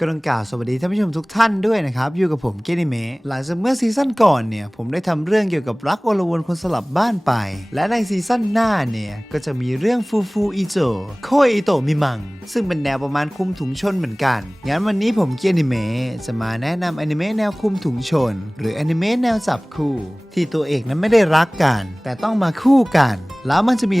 กรงกล่าวสวัสดีท่านผู้ชมทุกท่านด้วยนะครับ อยู่กับผมเกนิเมะหลังจากเมื่อซีซั่นก่อนเนี่ย ผมได้ทำเรื่องเกี่ยวกับรักโอลวนคนสลับบ้านไป และในซีซั่นหน้าเนี่ย ก็จะมีเรื่องฟูฟูอิโจโคอิโตมิมัง ซึ่งเป็นแนวประมาณคุมถุงชนเหมือนกัน งั้นวันนี้ผมเกนิเมะจะมาแนะนำอนิเมะแนวคุมถุงชน หรืออนิเมะแนวจับคู่ ที่ตัวเอกนั้นไม่ได้รักกัน แต่ต้องมาคู่กัน แล้วมันจะมี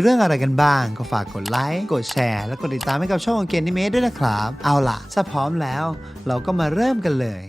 เรื่องอะไรกันบ้าง ก็ฝากกดไลค์กดแชร์ แล้วกดติดตามให้กับช่องของเกนิเมะด้วยนะครับเอาล่ะถ้าพร้อมแล้วเราก็มาเริ่มกันเลย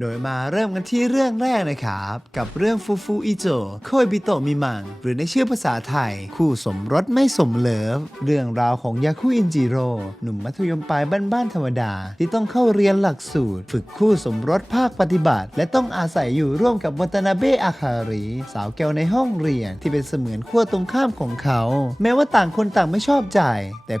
โดยมาเริ่มกันที่เรื่องแรกนะครับ กับเรื่องฟูฟูอิโจโคยบิโตมิมัง หรือในชื่อภาษาไทย คู่สมรสไม่สมเลิฟ เรื่องราวของยาคุอินจิโร่หนุ่มมัธยมปลายบ้านๆธรรมดา ที่ต้องเข้าเรียนหลักสูตร ฝึกคู่สมรสภาคปฏิบัติ และต้องอาศัยอยู่ร่วมกับวัตนาเบะอาคาริ สาวแก้วในห้องเรียนที่เป็นเสมือนขั้วตรงข้ามของเขา แม้ว่าต่างคนต่างไม่ชอบใจ แต่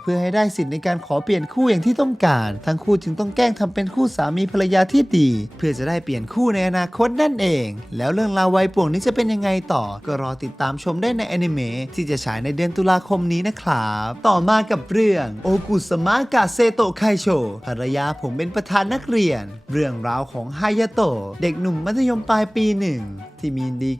เพื่อให้ได้สิทธิ์ในการขอเปลี่ยนคู่อย่างที่ต้องการ ทั้งคู่จึงต้องแกล้งทำเป็นคู่สามีภรรยาที่ดี เพื่อจะได้เปลี่ยนคู่ในอนาคตนั่นเอง แล้วเรื่องราววัยป่วงนี้จะเป็นยังไงต่อ ก็รอติดตามชมได้ในอนิเมะที่จะฉายในเดือนตุลาคมนี้นะครับ ต่อมากับเรื่องโอกุสมะกะเซโตไคโชภรรยาผมเป็นประธานนักเรียน เรื่องราวของฮายาโตะเด็กหนุ่มมัธยมปลายปีหนึ่ง ที่มีดี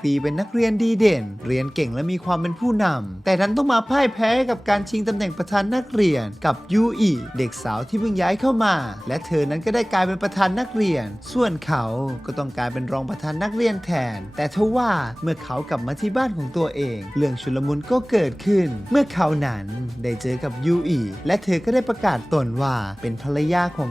กรีเป็นนักเรียนดีเด่น เรียนเก่งและมีความเป็นผู้นำแต่ดันต้องมาพ่ายแพ้กับการชิงตำแหน่งประธานนักเรียน กับยูอิเด็กสาวที่เพิ่งย้ายเข้ามา และเธอนั้นก็ได้กลายเป็นประธานนักเรียน ส่วนเขาก็ต้องกลายเป็นรองประธานนักเรียนแทน แต่ทว่าเมื่อเขากลับมาที่บ้านของตัวเอง เรื่องชุลมุนก็เกิดขึ้น เมื่อเขานั้นได้เจอกับยูอิและเธอก็ได้ประกาศตนว่าเป็นภรรยาของ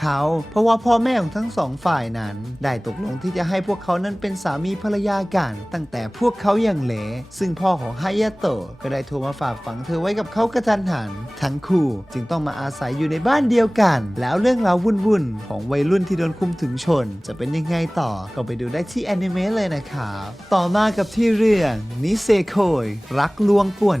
เขา เพราะว่าพ่อแม่ของทั้งสองฝ่ายนั้น ได้ตกลงที่จะให้พวกเขานั้นเป็นสามีภรรยากันตั้งแต่พวกเขายังเหลซึ่งพ่อของฮายาโตะก็ได้โทรมาฝากฝังเธอไว้กับเขากระทันหัน ทั้งคู่จึงต้องมาอาศัยอยู่ในบ้านเดียวกัน แล้วเรื่องราววุ่นๆ ของวัยรุ่นที่โดนคุมถึงชน จะเป็นยังไงต่อก็ไปดูได้ที่แอนิเมะเลยนะครับต่อมากับที่เรื่องนิเซโคยรักลวงป่วน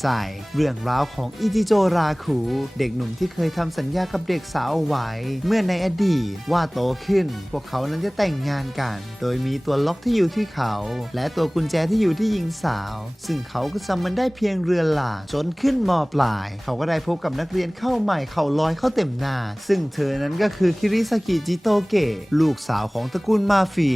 ใจ เรื่องราวของอิจิโจราคุเด็กหนุ่มที่เคยทำสัญญากับเด็กสาวเอาไว้ เมื่อในอดีตว่าโตขึ้น พวกเขานั้นจะแต่งงานกัน โดยมีตัวล็อกที่อยู่ที่เขาและตัวกุญแจที่อยู่ที่หญิงสาว ซึ่งเขาก็จำมันได้เพียงเรือนหลางจนขึ้นมปลาย เขาก็ได้พบกับนักเรียนเข้าใหม่เขาลอยเข้าเต็มหน้า ซึ่งเธอนั้นก็คือคิริสกิจิโตเกะลูกสาวของตระกูลมาเฟี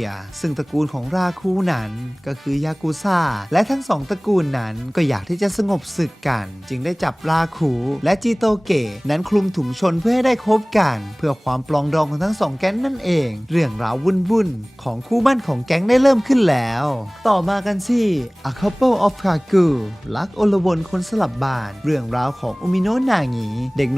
ย ซึ่งตระกูลของราคูนั้น ก็คือยากุซ่าและทั้งสองตระกูลนั้นก็อยากที่จะสงบศึกกัน จึงได้จับราคูและจิโตเกะนั้นคลุมถุงชนเพื่อให้ได้คบกัน เพื่อความปลองดองของทั้งสองแก๊งนั่นเอง เรื่องราววุ่นๆของคู่มั่นของแก๊งได้เริ่มขึ้นแล้วต่อมากันที่ A Couple of Kaku รักโอลวนคนสลับบ้าน เรื่องราวของอุมิโนะนางิเด็กห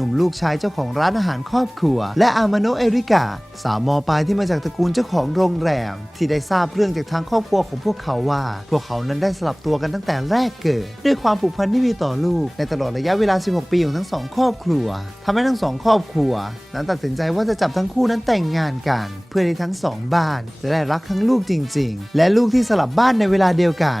นุ่มลูกชายเจ้าของร้านอาหารครอบครัว และอามาโนะเอริกาสาวมอปลายที่มาจากตระกูลเจ้าของโรงแรม ที่ได้ทราบเรื่องจากทางครอบครัวของพวกเขาว่า พวกเขานั้นได้สลับตัวกันตั้งแต่แรกเกิด ด้วยความผูกพันที่มีต่อลูก ในตลอดระยะเวลา 16 ปีของทั้งสองครอบครัวทำให้ทั้งสองครอบครัว นั้นตัดสินใจว่าจะจับทั้งคู่นั้นแต่งงานกัน เพื่อที่ทั้งสองบ้านจะได้รักทั้งลูกจริง ๆ และลูกที่สลับบ้านในเวลาเดียวกัน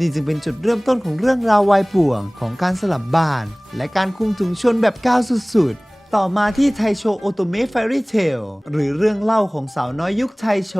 นี่จึงเป็นจุดเริ่มต้นของเรื่องราววายป่วงของการสลับบ้าน และการคุมถุงชนแบบก้าวสุดๆ ต่อมาที่ไทโชโอโตเมะ a ฟรี่เทลหรือเรื่องเล่าของสาวน้อยยุคไทโช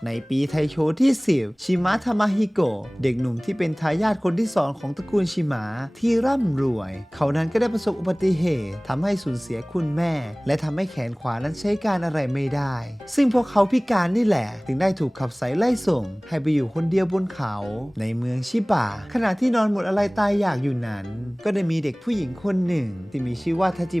ในปีไทโชที่ 10 ชิมะทามาฮิโกะเด็กหนุ่มที่เป็นทายาทคนที่สองของตระกูลชิมะที่ร่ำรวย เขานั้นก็ได้ประสบอุบัติเหตุทำให้สูญเสียคุณแม่ และทำให้แขนขวานั้นใช้การอะไรไม่ได้ ซึ่งพวกเขาพิการนี่แหละ ถึงได้ถูกขับสายไล่ส่ง ให้ไปอยู่คนเดียวบนเขา ในเมืองชิบะขณะที่นอนหมดอะไรตายอยากอยู่นั้น ก็ได้มีเด็กผู้หญิงคนหนึ่ง ที่มีชื่อว่าทาจิ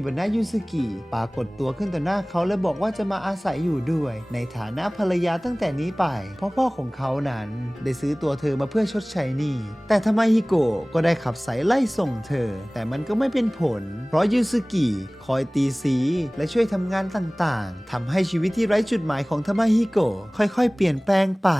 บะนะยุสกิปรากฏตัวขึ้นต่อหน้าเขาและบอกว่าจะมาอาศัยอยู่ด้วย ในฐานะภรรยาตั้งแต่นี้ไป เพราะพ่อของเขานั้นได้ซื้อตัวเธอมาเพื่อชดใช้หนี้แต่ทำไมฮิโกะก็ได้ขับสายไล่ส่งเธอ แต่มันก็ไม่เป็นผล เพราะยูสกิคอยตีสีและช่วยทำงานต่างๆทำให้ชีวิตที่ไร้จุดหมายของทามาฮิโกะค่อยๆ เปลี่ยนแปลงไป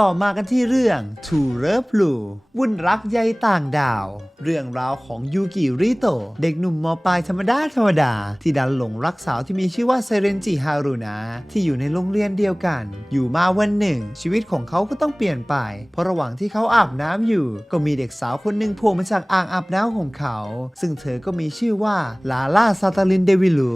ต่อมากันที่เรื่อง To Love Blue วุ่นรักใยต่างดาว เรื่องราวของยูกิริโตะเด็กหนุ่มมปลายธรรมดาธรรมดา ที่ดันหลงรักสาวที่มีชื่อว่าไซเรนจิฮารุนะที่อยู่ในโรงเรียนเดียวกัน อยู่มาวันหนึ่ง ชีวิตของเขาก็ต้องเปลี่ยนไป เพราะระหว่างที่เขาอาบน้ำอยู่ ก็มีเด็กสาวคนหนึ่งโผล่มาจากอ่างอาบน้ำของเขา ซึ่งเธอก็มีชื่อว่าลาล่าซาตาลินเดวิลู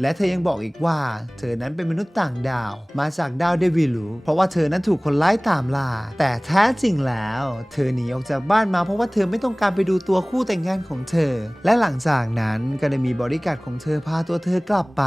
และเธอยังบอกอีกว่า เธอนั้นเป็นมนุษย์ต่างดาว มาจากดาวเดวิลูเพราะว่าเธอนั้นถูกคนร้ายตามล่าแต่แท้จริงแล้ว เธอหนีออกจากบ้านมาเพราะว่าเธอไม่ต้องการไปดูตัวคู่แต่งงานของเธอ และหลังจากนั้นก็ได้มีบริการของเธอพาตัวเธอกลับไป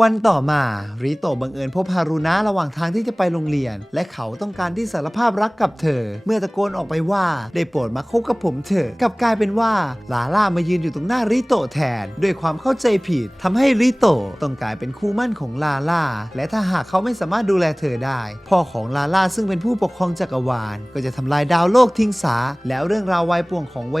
วันต่อมาริโตะบังเอิญพบฮารุนะระหว่างทางที่จะไปโรงเรียน และเขาต้องการที่สารภาพรักกับเธอ เมื่อตะโกนออกไปว่าได้โปรดมาคบกับผมเถอะกลับกลายเป็นว่าลาล่ามายืนอยู่ตรงหน้าริโตะแทน ด้วยความเข้าใจผิดทำให้ริโตะต้องกลายเป็นคู่มั่นของลาล่าและถ้าหากเขาไม่สามารถดูแลเธอได้ พ่อของลาล่าซึ่งเป็นผู้ปกครองจักรวาล ก็จะทำลายดาวโลกทิ้งสา แล้วเรื่องราววายป่วงของวั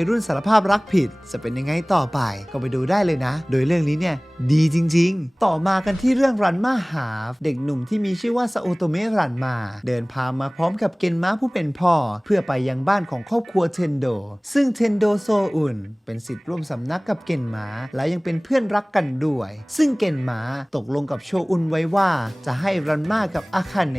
ยรุ่นสารภาพรักผิด จะเป็นยังไงต่อไป ก็ไปดูได้เลยนะ โดยเรื่องนี้เนี่ย ดีจริงๆ ต่อมากันที่เรื่องรันมาหาฟเด็กหนุ่มที่มีชื่อว่าซาโอโตเมรันมา เดินพามาพร้อมกับเกนมาผู้เป็นพ่อ เพื่อไปยังบ้านของครอบครัวเทนโด ซึ่งเทนโดโซอุนเป็นสิทธิ์ร่วมสำนักกับเกนมาและยังเป็นเพื่อนรักกันด้วย ซึ่งเกนมาตกลงกับโชอุนไว้ว่า จะให้รันมากับอาคาเน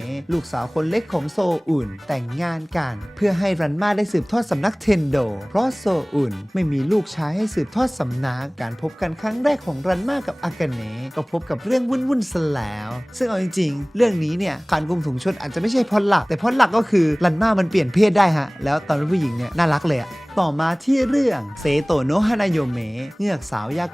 ะลูกสาวคนเล็กของโซอุนแต่งงานกัน เพื่อให้รันมาได้สืบทอดสำนักเทนโด เพราะโซอุนไม่มีลูกชายให้สืบทอดสำนัก การพบกันครั้งแรกของรันมากับอากาเนะก็พบกับเรื่องวุ่นๆซะแล้ว ซึ่งเอาจริงๆ เรื่องนี้เนี่ยการกุมถุงชนอาจจะไม่ใช่พอหลัก แต่พอหลักก็คือลันม่ามันเปลี่ยนเพศได้ฮะแล้วตอนเป็นผู้หญิงเนี่ยน่ารักเลยอะ ต่อมาที่เรื่องเซโตโนะฮานาโยเมะเงือกสาวยา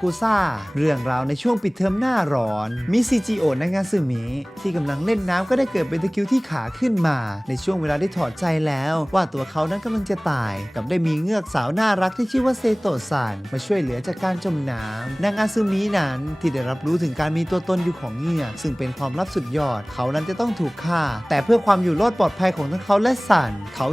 กุซ่า เรื่องราวในช่วงปิดเทอมหน้าร้อน มิซิจิโอะนางาซึมิที่กำลังเล่นน้ำก็ได้เกิดเป็นตะคิวที่ขาขึ้นมา ในช่วงเวลาได้ถอดใจแล้ว ว่าตัวเขานั้นกำลังจะตาย กับได้มีเงือกสาวน่ารักที่ชื่อว่าเซโตะซันมาช่วยเหลือจากการจมน้ำนางาซึมินั้นที่ได้รับรู้ถึงการมีตัวตนอยู่ของเงือกซึ่งเป็นความลับสุดยอด เขานั้นจะต้องถูกฆ่า แต่เพื่อความอยู่รอดปลอดภัยของทั้งเขาและซันเขา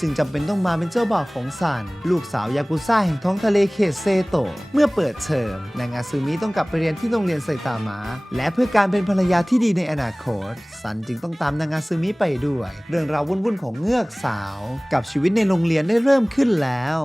จึงจำเป็นต้องมาเป็นเจ้าบ่าวของซันลูกสาวยากุซ่าแห่งท้องทะเลเขตเซโตะเมื่อเปิดเทอมนางาซึมิต้องกลับไปเรียนที่โรงเรียนไซตามะและเพื่อการเป็นภรรยาที่ดีในอนาคต ซันจึงต้องตามนางาซึมิไปด้วย เรื่องราววุ่นๆของเงือกสาว กับชีวิตในโรงเรียนได้เริ่มขึ้นแล้ว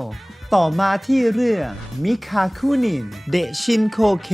ต่อมาที่เรื่องมิคาคุนิน เดชินโคเค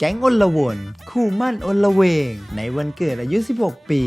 แก๊งอลวน คู่มั่นอลเวง ในวันเกิดอายุ 16 ปี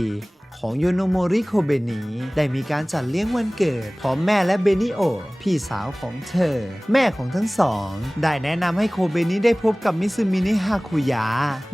ของโยโนโมริโคเบนิได้มีการจัดเลี้ยงวันเกิดพร้อมแม่และเบนิโอพี่สาวของเธอ แม่ของทั้งสอง ได้แนะนำให้โคเบนิได้พบกับมิซึมินะฮาคุยะ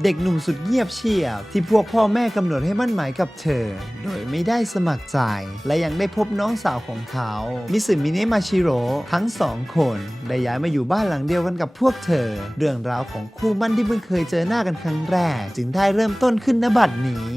เด็กหนุ่มสุดเงียบเชียบ ที่พวกพ่อแม่กำหนดให้มั่นหมายกับเธอ โดยไม่ได้สมัครใจ และยังได้พบน้องสาวของเขา มิซึมินะมาชิโร่ทั้งสองคน ได้ย้ายมาอยู่บ้านหลังเดียวกันกับพวกเธอ เรื่องราวของคู่มั่นที่เพิ่งเคยเจอหน้ากันครั้งแรก จึงได้เริ่มต้นขึ้นณบัดนี้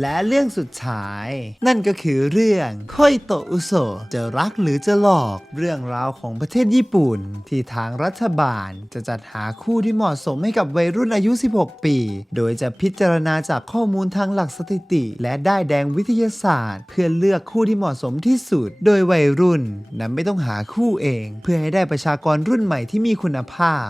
และเรื่องสุดท้าย นั่นก็คือเรื่องค่อยโตอุโซจะรักหรือจะหลอกเรื่องราวของประเทศญี่ปุ่น ที่ทางรัฐบาลจะจัดหาคู่ที่เหมาะสมให้กับวัยรุ่นอายุ 16 ปี โดยจะพิจารณาจากข้อมูลทางหลักสถิติ และได้แดงวิทยาศาสตร์ เพื่อเลือกคู่ที่เหมาะสมที่สุด โดยวัยรุ่นนั้นไม่ต้องหาคู่เอง เพื่อให้ได้ประชากรรุ่นใหม่ที่มีคุณภาพ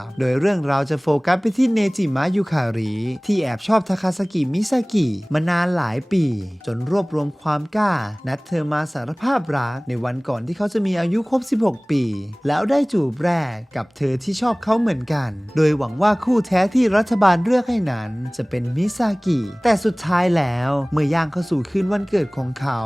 โดยเรื่องราวจะโฟกัสไปที่เนจิมะยุคาริที่แอบชอบทาคาซากิมิซากิมานานหลายปี จนรวบรวมความกล้า นัดเธอมาสารภาพรักในวันก่อนที่เขาจะมีอายุครบ 16 ปี แล้วได้จูบแรกกับเธอที่ชอบเขาเหมือนกัน โดยหวังว่าคู่แท้ที่รัฐบาลเลือกให้นั้น จะเป็นมิซากิ แต่สุดท้ายแล้วเมื่อย่างเข้าสู่คืนวันเกิดของเขา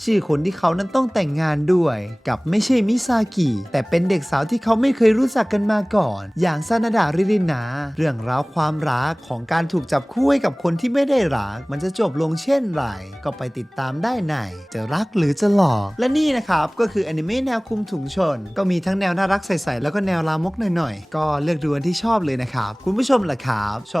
ชื่อคนที่เขานั้นต้องแต่งงานด้วยกับไม่ใช่มิซากิ แต่เป็นเด็กสาวที่เขาไม่เคยรู้จักกันมาก่อน อย่างซานาดาริรินา เรื่องราวความรักของการถูกจับคู่ให้กับคนที่ไม่ได้รัก มันจะจบลงเช่ช่นไร ก็ไปติดตามได้ในจะรักหรือจะหลอก และนี่นะครับ ก็คืออนิเมะแนวคุมถุงชน ก็มีทั้งแนวน่ารักใสๆแล้วก็แนวลามกหน่อยๆ ก็เลือกดูอันที่ชอบเลยนะครับ คุณผู้ชมล่ะครับ ชอ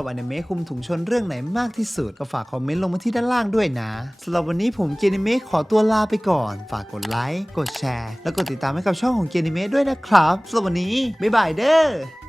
บอนิเมะคุมถุงชนเรื่องไหนมากที่สุด ก็ฝากคอมเมนต์ลงมาที่ด้านล่างด้วยนะสำหรับวันนี้ผมเกนิเมะขอตัวลาไปก่อน ฝากกดไลค์กดแชร์ แล้วกดติดตามให้กับช่องของเกนิเมะด้วยนะครับสำหรับวันนี้บ๊ายบายเด้อ